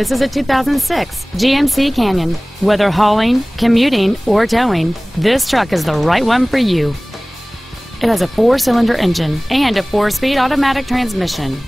This is a 2006 GMC Canyon. Whether hauling, commuting, or towing, this truck is the right one for you. It has a four-cylinder engine and a four-speed automatic transmission.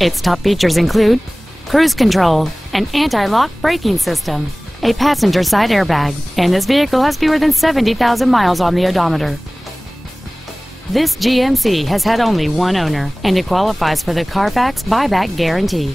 Its top features include cruise control, an anti-lock braking system, a passenger side airbag, and this vehicle has fewer than 70,000 miles on the odometer. This GMC has had only one owner, and it qualifies for the Carfax buyback guarantee.